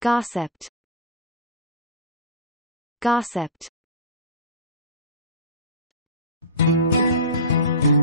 Gossiped. Gossiped.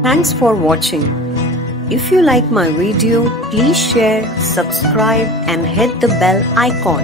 Thanks for watching. If you like my video, please share, subscribe and hit the bell icon.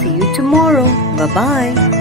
See you tomorrow. Bye bye.